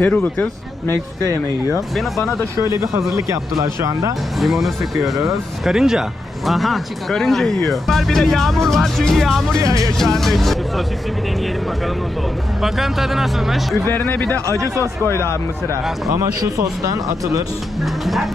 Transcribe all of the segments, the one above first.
Perulu kız Meksika yemeği yiyor. Bana, bana da şöyle bir hazırlık yaptılar şu anda. Limonu sıkıyoruz. Karınca. Aha karınca yiyor. Var bir de yağmur var çünkü yağmur yağıyor şu anda. Şu sosisi bir deneyelim bakalım nasıl olmuş. Bakalım tadı nasılmış. Üzerine bir de acı sos koydu abi mısıra. Ama şu sostan atılır.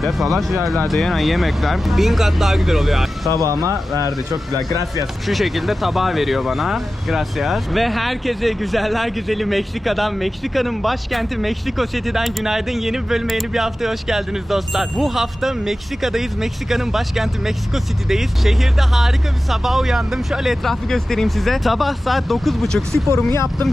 Ve salaş yerlerde yenen yemekler bin kat daha güzel oluyor abi. Tabağıma verdi çok güzel. Gracias. Şu şekilde tabağı veriyor bana. Gracias. Ve herkese güzeller güzeli Meksika'dan, Meksika'nın başkenti Meksiko City'den günaydın. Yeni bir bölüme yeni bir haftaya hoş geldiniz dostlar. Bu hafta Meksika'dayız. Meksika'nın başkenti Meksiko City'deyiz. Şehirde harika bir sabah uyandım. Şöyle etrafı göstereyim size. Sabah saat 9.30 sporumu yaptım.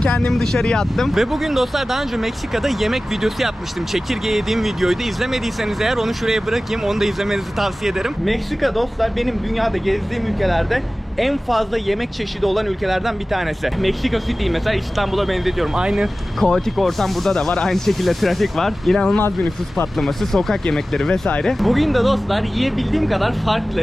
Kendimi dışarıya attım. Ve bugün dostlar daha önce Meksika'da yemek videosu yapmıştım. Çekirge yediğim videoydu. İzlemediyseniz eğer onu şuraya bırakayım. Onu da izlemenizi tavsiye ederim. Meksika dostlar benim dünyada gezdiğim ülkelerde en fazla yemek çeşidi olan ülkelerden bir tanesi. Meksiko City mesela İstanbul'a benzetiyorum. Aynı kaotik ortam burada da var. Aynı şekilde trafik var. İnanılmaz bir nüfus patlaması, sokak yemekleri vesaire. Bugün de dostlar yiyebildiğim kadar farklı,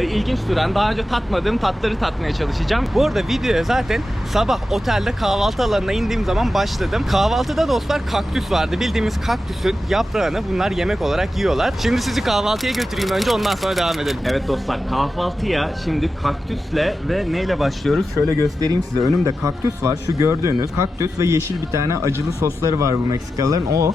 ilginç duran, daha önce tatmadığım tatları tatmaya çalışacağım. Bu arada videoya zaten sabah otelde kahvaltı alanına indiğim zaman başladım. Kahvaltıda dostlar kaktüs vardı. Bildiğimiz kaktüsün yaprağını bunlar yemek olarak yiyorlar. Şimdi sizi kahvaltıya götüreyim önce ondan sonra devam edelim. Evet dostlar kahvaltıya şimdi kaktüsle ve neyle başlıyoruz? Şöyle göstereyim size. Önümde kaktüs var. Şu gördüğünüz kaktüs ve yeşil bir tane acılı sosları var bu Meksikalıların. O.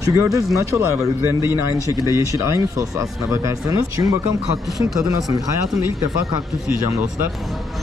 Şu gördüğünüz nacholar var. Üzerinde yine aynı şekilde yeşil aynı sos aslına bakarsanız. Şimdi bakalım kaktüsün tadı nasıl? Hayatımda ilk defa kaktüs yiyeceğim dostlar.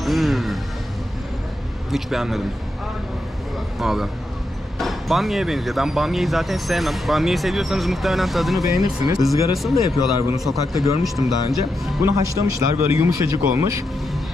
Hmm. Hiç beğenmedim. Abi. Bamya'ya benziyor. Ben bamyayı zaten sevmem. Bamyayı seviyorsanız muhtemelen tadını beğenirsiniz. Izgarasını da yapıyorlar bunu. Sokakta görmüştüm daha önce. Bunu haşlamışlar. Böyle yumuşacık olmuş.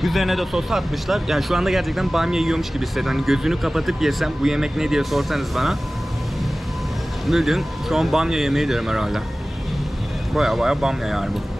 Üzerine de sos atmışlar. Yani şu anda gerçekten bamya yiyormuş gibi hissediyorum. Hani gözünü kapatıp yesem bu yemek ne diye sorsanız bana. Bildiğin şu an bamya yemeği derim herhalde. Baya baya bamya yani bu.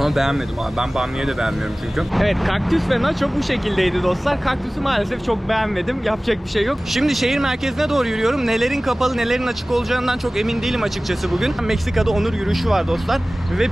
Ama beğenmedim abi. Ben bamyayı da beğenmiyorum çünkü. Evet kaktüs ve nacho bu şekildeydi dostlar. Kaktüsü maalesef çok beğenmedim. Yapacak bir şey yok. Şimdi şehir merkezine doğru yürüyorum. Nelerin kapalı nelerin açık olacağından çok emin değilim açıkçası bugün. Meksika'da onur yürüyüşü var dostlar. Ve 1,5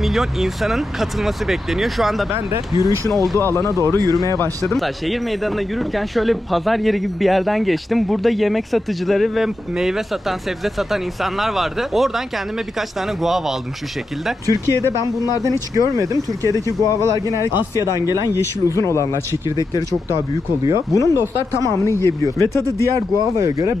milyon insanın katılması bekleniyor. Şu anda ben de yürüyüşün olduğu alana doğru yürümeye başladım. Şehir meydanına yürürken şöyle bir pazar yeri gibi bir yerden geçtim. Burada yemek satıcıları ve meyve satan, sebze satan insanlar vardı. Oradan kendime birkaç tane guava aldım şu şekilde. Türkiye'de ben bunlardan hiç görmedim. Türkiye'deki guavalar genellikle Asya'dan gelen yeşil uzun olanlar. Çekirdekleri çok daha büyük oluyor. Bunun dostlar tamamını yiyebiliyor. Ve tadı diğer guavaya göre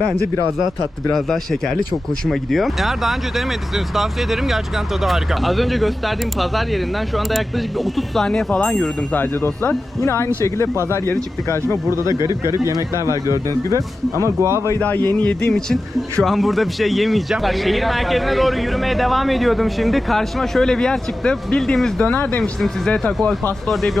bence biraz daha tatlı, biraz daha şekerli. Çok hoşuma gidiyor. Eğer daha önce denemediyseniz tavsiye ederim. Gerçekten tadı harika. Az önce gösterdiğim pazar yerinden şu anda yaklaşık bir 30 saniye falan yürüdüm sadece dostlar. Yine aynı şekilde pazar yeri çıktı karşıma. Burada da garip garip yemekler var gördüğünüz gibi. Ama guavayı daha yeni yediğim için şu an burada bir şey yemeyeceğim. Şehir merkezine doğru yürümeye devam ediyordum şimdi. Karşıma şöyle bir yer çıktı. Bildiğimiz döner demiştim size. Taco pastor diye bir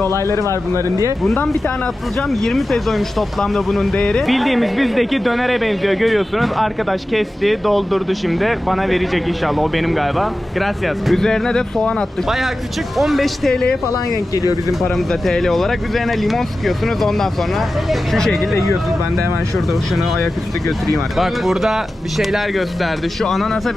olayları var bunların diye. Bundan bir tane atılacağım. 20 pezoymuş toplamda bunun değeri. Bildiğimiz bizdeki dönere benziyor görüyorsunuz. Arkadaş kesti, doldurdu şimdi. Bana verecek inşallah. O benim galiba. Gracias. Üzerine de soğan attık. Bayağı küçük. 15 TL'ye falan denk geliyor bizim paramızda TL olarak. Üzerine limon sıkıyorsunuz. Ondan sonra şu şekilde yiyorsunuz. Ben de hemen şurada şunu ayaküstü götüreyim artık. Bak burada bir şeyler gösterdi. Şu ananasa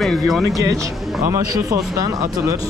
benziyor. Onu geç. Ama şu sostan atılır.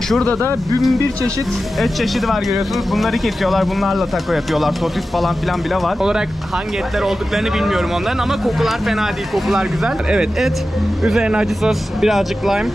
Şurada da bin bir çeşit et çeşidi var görüyorsunuz. Bunları kesiyorlar. Bunlarla taco yapıyorlar. Sosis falan filan bile var. Olarak hangi etler olduklarını bilmiyorum onların ama kokular fena değil. Kokular güzel. Evet et. Üzerine acı sos, birazcık lime.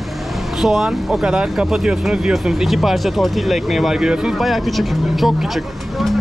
Soğan o kadar kapatıyorsunuz yiyorsunuz. İki parça tortilla ekmeği var görüyorsunuz. Baya küçük. Çok küçük.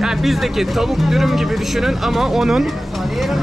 Yani bizdeki tavuk dürüm gibi düşünün ama onun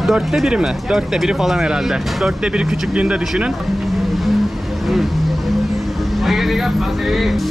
dörtte biri mi? Dörtte biri falan herhalde. Dörtte biri küçüklüğünde düşünün.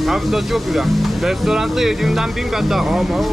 Abi tadı çok güzel. Restoranda yediğimden bin kat daha ama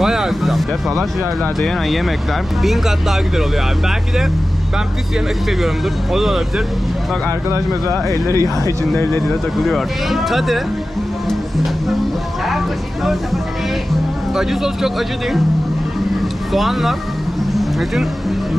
bayağı güzel. Ve salaş yerlerde yenen yemekler bin kat daha güzel oluyor abi. Belki de ben pis yemek seviyorumdur. O da olabilir. Bak arkadaş mesela elleri yağ içinde elleriyle takılıyor. Tadı Acı sos çok acı değil. Soğanla etin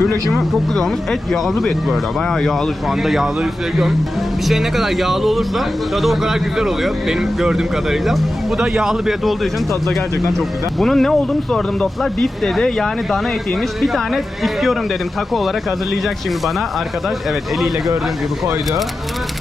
birleşimi çok güzel olmuş. Et yağlı bir et bu arada. Bayağı yağlı şu anda yağlı hissediyorum. Bir şey ne kadar yağlı olursa tadı o kadar güzel oluyor benim gördüğüm kadarıyla. Bu da yağlı bir et olduğu için tadı da gerçekten çok güzel. Bunun ne olduğunu sordum dostlar. Beef dedi. Yani dana etiymiş. Bir tane istiyorum dedim. Taco olarak hazırlayacak şimdi bana arkadaş. Evet eliyle gördüğüm gibi koydu.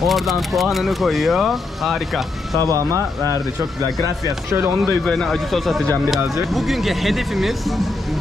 Oradan soğanını koyuyor. Harika. Tabağıma verdi. Çok güzel. Gracias. Şöyle onu da üzerine acı sos atacağım birazcık. Bugünkü hedefimiz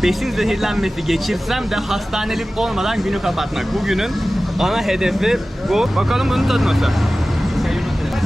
besin zehirlenmesi geçirsem de hastanelik olmadan günü kapatmak. Bugünün ana hedefi bu. Bakalım bunun tadı nasıl?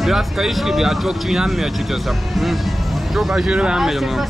Biraz kayış gibi ya. Çok çiğnenmiyor açıkçası. Hı. Çok aşırı beğenmedim bunu.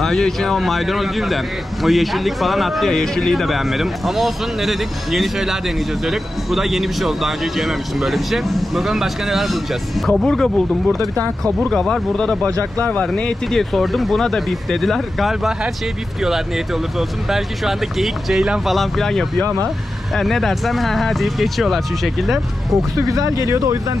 Ayrıca içine o maydanoz değil de o yeşillik falan attı ya yeşilliği de beğenmedim. Ama olsun ne dedik? Yeni şeyler deneyeceğiz dedik. Bu da yeni bir şey oldu. Daha önce hiç yememiştim böyle bir şey. Bakalım başka neler bulacağız. Kaburga buldum. Burada bir tane kaburga var. Burada da bacaklar var. Ne eti diye sordum. Buna da beef dediler. Galiba her şeye beef diyorlar ne eti olursa olsun. Belki şu anda geyik, ceylan falan filan yapıyor ama yani ne dersem ha ha deyip geçiyorlar şu şekilde. Kokusu güzel geliyordu o yüzden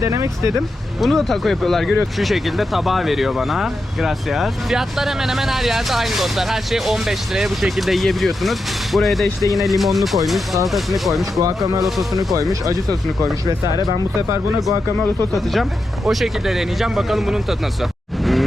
denemek istedim. Bunu da taco yapıyorlar görüyorsun şu şekilde tabağı veriyor bana. Gracias. Fiyatlar hemen hemen her yerde aynı dostlar. Her şey 15 liraya bu şekilde yiyebiliyorsunuz. Buraya da işte yine limonunu koymuş, salatasını koymuş, guacamole sosunu koymuş, acı sosunu koymuş vesaire. Ben bu sefer buna guacamole sos atacağım. O şekilde deneyeceğim. Bakalım bunun tadı nasıl.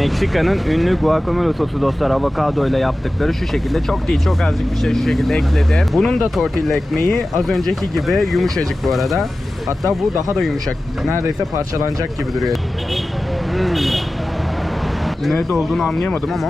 Meksika'nın ünlü guacamole sosu dostlar avokado ile yaptıkları şu şekilde çok değil çok azıcık bir şey şu şekilde ekledim. Bunun da tortilla ekmeği az önceki gibi yumuşacık bu arada. Hatta bu daha da yumuşak. Neredeyse parçalanacak gibi duruyor. Hmm. Ne et olduğunu anlayamadım ama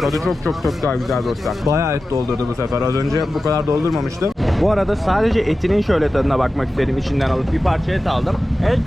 tadı çok çok çok daha güzel dostlar. Bayağı et doldurdu bu sefer. Az önce bu kadar doldurmamıştı. Bu arada sadece etinin şöyle tadına bakmak istedim. içinden alıp bir parça et aldım. Et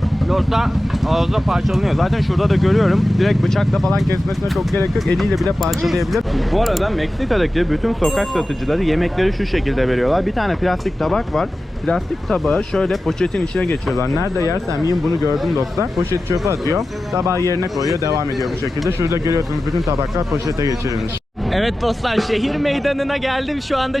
Yoksa ağızda parçalanıyor. Zaten şurada da görüyorum. Direkt bıçakla falan kesmesine çok gerek yok. Eliyle bile parçalayabilir. Bu arada Meksika'daki bütün sokak satıcıları yemekleri şu şekilde veriyorlar. Bir tane plastik tabak var. Plastik tabağı şöyle poşetin içine geçiyorlar. Nerede yersem yiyin bunu gördüm dostlar. Poşet çöpe atıyor. Tabağı yerine koyuyor. Devam ediyor bu şekilde. Şurada görüyorsunuz bütün tabaklar poşete geçirilmiş. Evet dostlar şehir meydanına geldim. Şu anda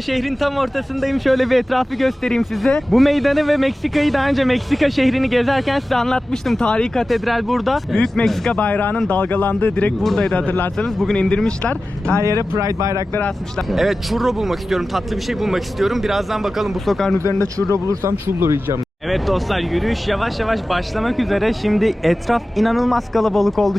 şehrin tam ortasındayım. Şöyle bir etrafı göstereyim size. Bu meydanı ve Meksika'yı daha önce Meksika şehrini gezerken size anlatmıştım. Tarihi katedral burada. Büyük Meksika bayrağının dalgalandığı direkt buradaydı hatırlarsanız. Bugün indirmişler. Her yere Pride bayrakları asmışlar. Evet churro bulmak istiyorum. Tatlı bir şey bulmak istiyorum. Birazdan bakalım bu sokağın üzerinde churro bulursam churro yiyeceğim. Evet dostlar yürüyüş yavaş yavaş başlamak üzere. Şimdi etraf inanılmaz kalabalık oldu.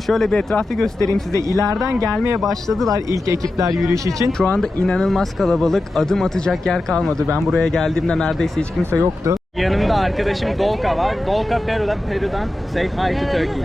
Şöyle bir etrafı göstereyim size. İleriden gelmeye başladılar ilk ekipler yürüyüş için. Şu anda inanılmaz kalabalık. Adım atacak yer kalmadı. Ben buraya geldiğimde neredeyse hiç kimse yoktu. Yanımda arkadaşım Dolka var. Dolka Peru'dan, Peru'dan say hi to Turkey.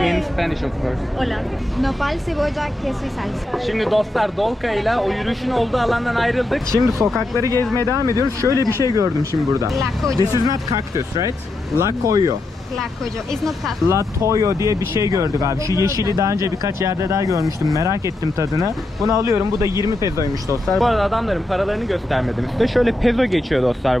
In Spanish of course. Hola. Nopal, cebolla, queso y salsa. Şimdi dostlar Dolka ile o yürüyüşün olduğu alandan ayrıldık. Şimdi sokakları gezmeye devam ediyoruz. Şöyle bir şey gördüm şimdi burada. La Coyo. This is not cactus, right? La Coyo. La Coyo. It's not cat. La Toyo diye bir şey gördük abi. Şu yeşili daha önce birkaç yerde daha görmüştüm. Merak ettim tadını. Bunu alıyorum. Bu da 20 pezoymuş dostlar. Bu arada adamların paralarını göstermedim size. Şöyle pezo geçiyor dostlar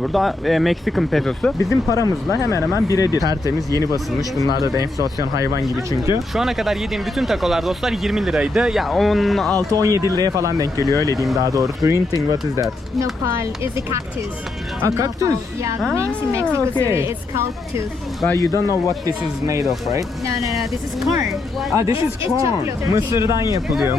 burada. E, Meksikan pezosu. Bizim paramızla hemen hemen birebir. Tertemiz, yeni basılmış. Bunlarda da enflasyon hayvan gibi çünkü. Şu ana kadar yediğim bütün takolar dostlar 20 liraydı. Ya 16-17 liraya falan denk geliyor. Öyle diyeyim daha doğru. Green thing, what is that? Nopal is the cactus. Ah, cactus? Nopal. Yeah, the Ah, names in Mexico okay. City it's called tooth. But you don't know what this is made of, right? No, no, no. This is corn. Ah, this is It's- it's corn. Mısırdan yapılıyor.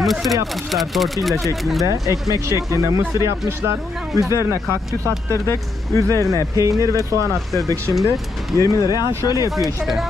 Mısır yapmışlar tortilla şeklinde, ekmek şeklinde mısır yapmışlar. Üzerine kaktüs attırdık. Üzerine peynir ve soğan attırdık şimdi. 20 liraya. Ha şöyle yapıyor işte.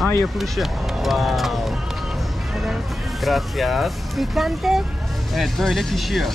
Ha yapılışı. Wow. Gracias. Picante. Evet böyle pişiyor.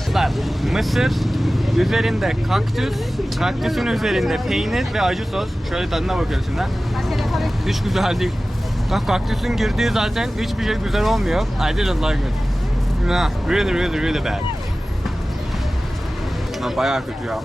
Mısır, üzerinde kaktüs, kaktüsün üzerinde peynir ve acı sos. Şöyle tadına bakıyoruz şimdi. Hiç güzel değil. Bak kaktüsün girdiği zaten hiçbir şey güzel olmuyor. I didn't like it. Nah, really really really bad. Lan bayağı kötü ya.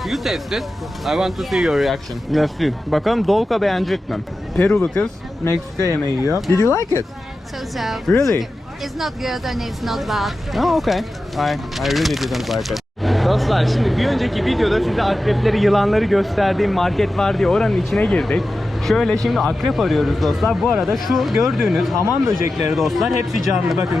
You taste it. I want to see your reaction. Let's see. Bakalım Dolka beğenecek mi? Perulu kız Meksika yemeği yiyor. Did you like it? So so. Really? It's not good and it's not bad. Oh, okay. I, I really didn't like it. Dostlar şimdi bir önceki videoda size akrepleri, yılanları gösterdiğim market var diye oranın içine girdik. Şöyle şimdi akrep arıyoruz dostlar. Bu arada şu gördüğünüz hamam böcekleri dostlar hepsi canlı. Bakın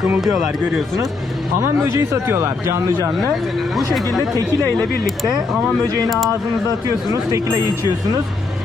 kımıldıyorlar görüyorsunuz. Hamam böceği satıyorlar canlı canlı. Bu şekilde tekila ile birlikte hamam böceğini ağzınıza atıyorsunuz. Tekilayı içiyorsunuz.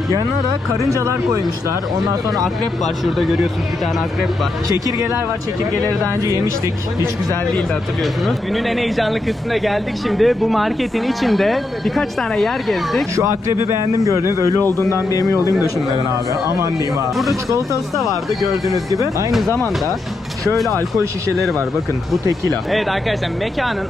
Yanına karıncalar koymuşlar. Ondan sonra akrep var. Şurada görüyorsunuz bir tane akrep var. Çekirgeler var. Çekirgeleri daha önce yemiştik. Hiç güzel değildi hatırlıyorsunuz. Günün en heyecanlı kısmına geldik şimdi. Bu marketin içinde birkaç tane yer gezdik. Şu akrebi beğendim gördünüz. Ölü olduğundan bir emin olayım da şunların abi. Aman diyeyim abi. Burada çikolatalısı da vardı gördüğünüz gibi. Aynı zamanda Şöyle alkol şişeleri var bakın bu tekila. Evet arkadaşlar mekanın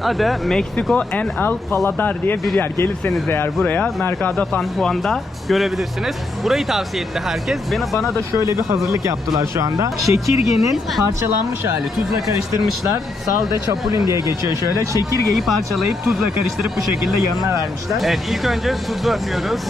adı Mexico en El Paladar diye bir yer. Gelirseniz eğer buraya Mercado San Juan'da görebilirsiniz. Burayı tavsiye etti herkes. Bana, bana da şöyle bir hazırlık yaptılar şu anda. Şekirgenin parçalanmış hali. Tuzla karıştırmışlar. Sal de chapulin diye geçiyor şöyle. Çekirgeyi parçalayıp tuzla karıştırıp bu şekilde yanına vermişler. Evet ilk önce tuzu atıyoruz.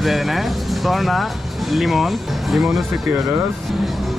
üzerine. Sonra limon. Limonu sıkıyoruz.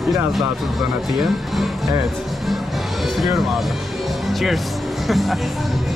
Biraz daha tuzdan atayım. Evet. Isırıyorum abi. Cheers.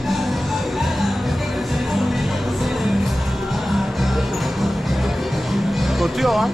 Kotuyor lan.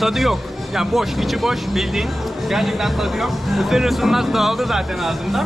Tadı yok. Yani boş, içi boş bildiğin. Gerçekten tadı yok. Isırır ısırmaz dağıldı zaten ağzımda.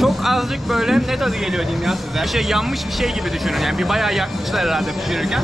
Çok azıcık böyle ne tadı geliyor diyeyim ya size. Bir şey yanmış bir şey gibi düşünün. Yani bir bayağı yakmışlar herhalde pişirirken.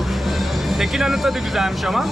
Tequila'nın tadı güzelmiş ama.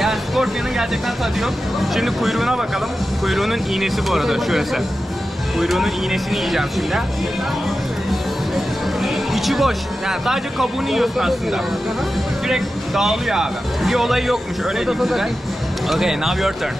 Yani Scorpion'ın gerçekten tadı yok. Şimdi kuyruğuna bakalım. Kuyruğunun iğnesi bu arada şurası. Kuyruğunun iğnesini yiyeceğim şimdi. Boş. Yani sadece kabuğunu yiyorsun aslında. Direkt dağılıyor abi. Bir olayı yokmuş öyle diyeyim size. Okay, now your turn.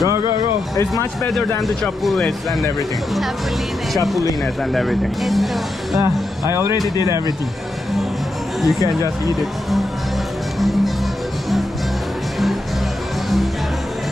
Go go go. It's much better than the chapulines and everything. Chapulines. Chapulines and everything. Esto. Ah, I already did everything. You can just eat it.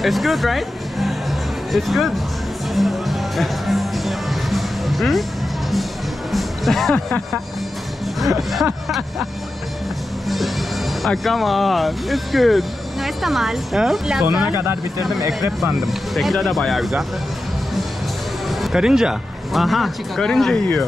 It's good, right? It's good. hmm? ah, come on. It's good. No está mal. Ha? Sonuna kadar bitirdim. Ekrep bandım. Tekila da bayağı güzel. Karınca. Aha, karınca yiyor.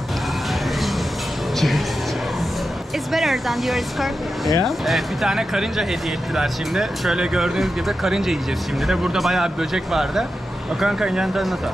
It's better than your scorpion. Ya. Evet bir tane karınca hediye ettiler şimdi. Şöyle gördüğünüz gibi karınca yiyeceğiz şimdi de. Burada bayağı bir böcek vardı. Bakalım karıncanın tadı nasıl?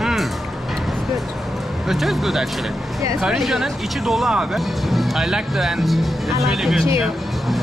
Hmm. It is good actually. Yes, Karıncanın içi dolu abi. I like the end. It's I really good. too. Yeah.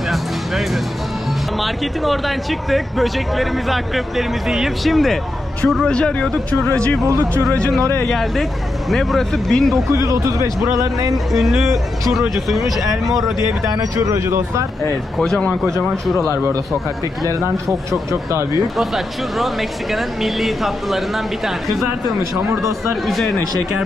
yeah, very good. Marketin oradan çıktık. Böceklerimizi, akreplerimizi yiyip şimdi çurracı arıyorduk. Çurracıyı bulduk. Çurracının oraya geldik. Ne burası? 1935. Buraların en ünlü çurracısıymış. El Morro diye bir tane çurracı dostlar. Evet, kocaman kocaman çurrolar bu arada. Sokaktakilerden çok çok çok daha büyük. Dostlar churro Meksika'nın milli tatlılarından bir tane. Kızartılmış hamur dostlar. Üzerine şeker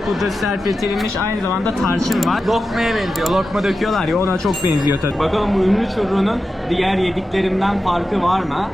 pudrası serpiltirilmiş. Aynı zamanda tarçın var. Lokmaya benziyor. Lokma döküyorlar ya ona çok benziyor tadı. Bakalım bu ünlü churro'nun diğer yediklerimden farkı var mı?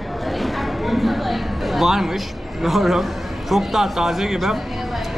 Varmış. Doğru. Çok daha taze gibi.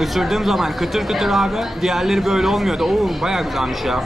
Isırdığım zaman kıtır kıtır abi. Diğerleri böyle olmuyordu. Oo bayağı güzelmiş ya.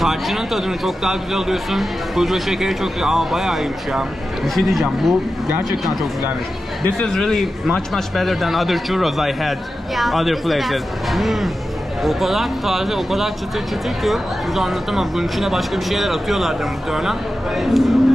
Tarçının tadını çok daha güzel alıyorsun. Pudra şekeri çok güzel ama bayağı iyiymiş ya. Bir şey diyeceğim. Bu gerçekten çok güzelmiş. This is really much much better than other churros I had Yeah, other it's places. best. Hmm. O kadar taze, o kadar çıtır çıtır ki size anlatamam. Bunun içine başka bir şeyler atıyorlardır muhtemelen.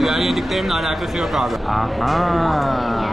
Diğer yediklerimle alakası yok abi. Aha.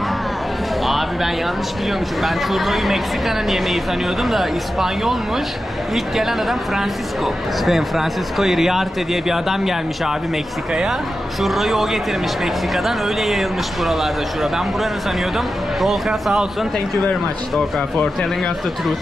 Abi ben yanlış biliyormuşum. Ben churro'yu Meksika'nın yemeği sanıyordum da İspanyolmuş. İlk gelen adam Francisco. Spain Francisco Iriarte diye bir adam gelmiş abi Meksika'ya. Churro'yu o getirmiş Meksika'dan. Öyle yayılmış buralarda churro. Ben buranın sanıyordum. Dolka sağ olsun. Thank you very much Dolka for telling us the truth.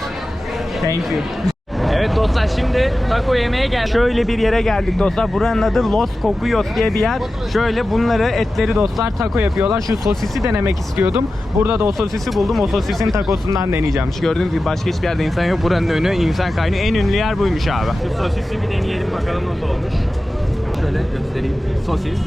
Thank you. Evet dostlar şimdi taco yemeye geldik. Şöyle bir yere geldik dostlar. Buranın adı Los Cocuyos diye bir yer. Şöyle bunları etleri dostlar taco yapıyorlar. Şu sosisi denemek istiyordum. Burada da o sosisi buldum. O sosisin takosundan deneyeceğim. Şu Gördüğünüz gibi başka hiçbir yerde insan yok. Buranın önü insan kaynıyor. En ünlü yer buymuş abi. Şu sosisi bir deneyelim bakalım nasıl olmuş. Şöyle göstereyim. Sosis.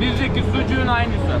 Bizdeki sucuğun aynısı.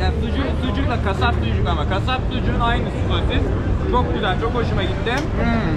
Yani sucuk, sucukla kasap sucuk ama kasap sucuğun aynısı sosis. Çok güzel, çok hoşuma gitti. Hmm.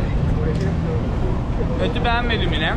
Eti beğenmedim yine.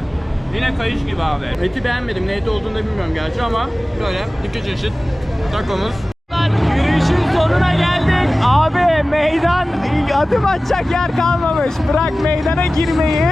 Yine kayış gibi abi. Eti beğenmedim. Ne eti olduğunu da bilmiyorum gerçi ama böyle iki çeşit takomuz. Yürüyüşün sonuna geldik. Abi meydan adım atacak yer kalmamış. Bırak meydana girmeyi.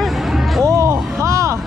Oha!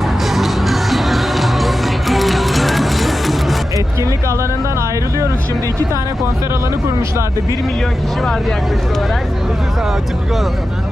Etkinlik alanından ayrılıyoruz şimdi. iki tane konser alanı kurmuşlardı. 1 milyon kişi vardı yaklaşık olarak. This is a typical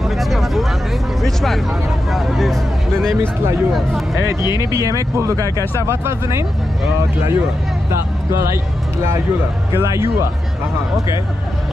Mexican food. Which one? This, the name is Tlayuda. Evet yeni bir yemek bulduk arkadaşlar. What was the name? Uh, Tlayuda. Da, glay, Tlayuda. glayua. Aha. Okay.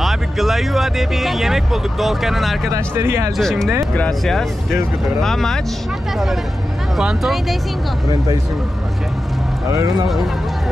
Abi glayua diye bir yemek bulduk. Dolkan'ın arkadaşları geldi Sí. şimdi. Gracias. ¿Quieres que te How much? ¿Cuánto? 35. 35. A ver, una.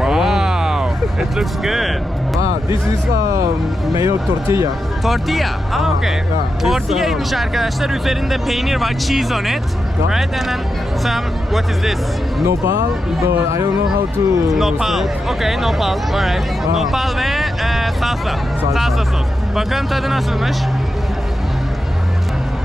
Wow. It looks good. Ah, this is um, made of tortilla. Tortilla. Ah, okay. Yeah, it's, Tortilla'ymış arkadaşlar. Üzerinde peynir var. Cheese on it. Yeah. Right? And then some, what is this? Nopal, but I don't know how to. Nopal. say it. Okay, nopal. Alright. Ah. Nopal ve e, salsa. Salsa. Salsa sos. Bakalım tadı nasılmış?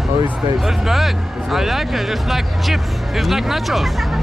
How is taste? It's good. I like it. It's like chips. It's like nachos.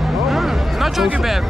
Nacho gibi.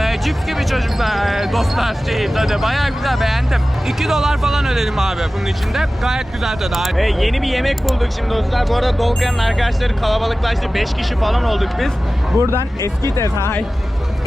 Ee, cips gibi çocuklar, e, dostlar şey tadı. Bayağı güzel beğendim. 2 dolar falan ödedim abi bunun içinde. Gayet güzel tadı. E, yeni bir yemek bulduk şimdi dostlar. Bu arada Dolga'nın arkadaşları kalabalıklaştı. 5 kişi falan olduk biz. Buradan eski tez hay.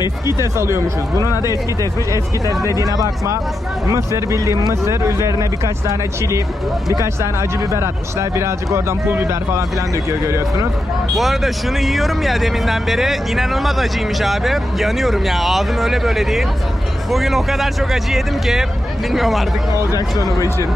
Eski tes alıyormuşuz. Bunun adı eski tesmiş. Eski tes dediğine bakma. Mısır bildiğim mısır. Üzerine birkaç tane çili, birkaç tane acı biber atmışlar. Birazcık oradan pul biber falan filan döküyor görüyorsunuz. Bu arada şunu yiyorum ya deminden beri. inanılmaz acıymış abi. Yanıyorum ya. Ağzım öyle böyle değil. Bugün o kadar çok acı yedim ki bilmiyorum artık ne olacak sonu bu işin.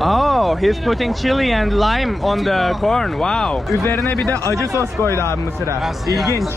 Oh, he's putting chili and lime on the corn. Wow. Üzerine bir de acı sos koydu abi mısıra. İlginç.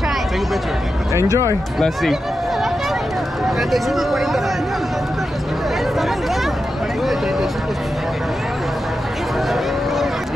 Try. Enjoy. Let's see.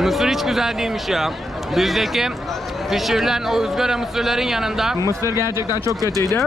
Mısır hiç güzel değilmiş ya. Bizdeki pişirilen o ızgara mısırların yanında mısır gerçekten çok kötüydü.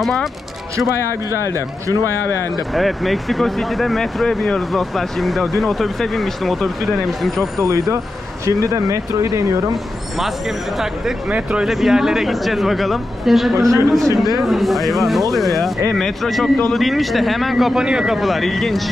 Ama şu bayağı güzeldi. Şunu bayağı beğendim. Evet Meksiko City'de metroya biniyoruz dostlar şimdi. Dün otobüse binmiştim. Otobüsü denemiştim. Çok doluydu. Şimdi de metroyu deniyorum. Maskemizi taktık. Metro ile bir yerlere gideceğiz bakalım. Koşuyoruz şimdi. Ayva ne oluyor ya? E metro çok dolu değilmiş de hemen kapanıyor kapılar. İlginç.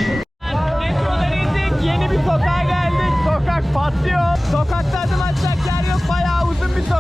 Metrodan indik. Yeni bir sokağa geldik. Sokak patlıyor. Sokakta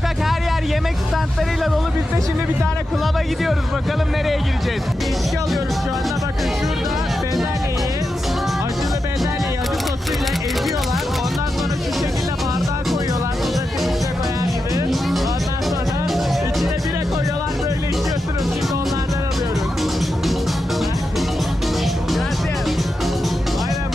sokak. Her yer yemek standlarıyla dolu. Biz de şimdi bir tane klaba gidiyoruz. Bakalım nereye gireceğiz. Bir içki alıyoruz şu anda. Bakın şurada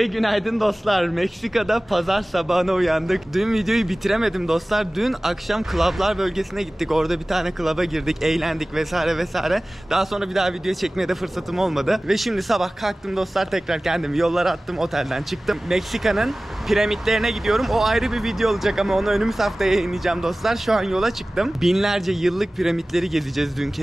Ve günaydın dostlar. Meksika'da pazar sabahına uyandık. Dün videoyu bitiremedim dostlar. Dün akşam klablar bölgesine gittik. Orada bir tane klaba girdik, eğlendik vesaire vesaire. Daha sonra bir daha video çekmeye de fırsatım olmadı. Ve şimdi sabah kalktım dostlar tekrar kendimi yollara attım, otelden çıktım. Meksika'nın piramitlerine gidiyorum. O ayrı bir video olacak ama onu önümüz hafta yayınlayacağım dostlar. Şu an yola çıktım. Binlerce yıllık piramitleri gezeceğiz dünkü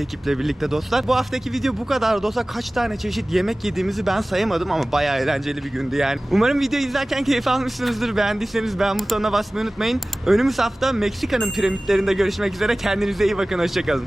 ekiple birlikte dostlar. Bu haftaki video bu kadar dostlar. Kaç tane çeşit yemek yediğimizi ben sayamadım ama bayağı eğlenceli bir gündü yani. Umarım video izlerken keyif almışsınızdır. Beğendiyseniz beğen butonuna basmayı unutmayın. Önümüz hafta Meksika'nın piramitlerinde görüşmek üzere. Kendinize iyi bakın. Hoşçakalın.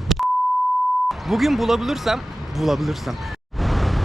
Bugün bulabilirsem, bulabilirsem.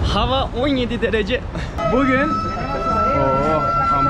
Hava 17 derece. Bugün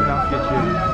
enough get you.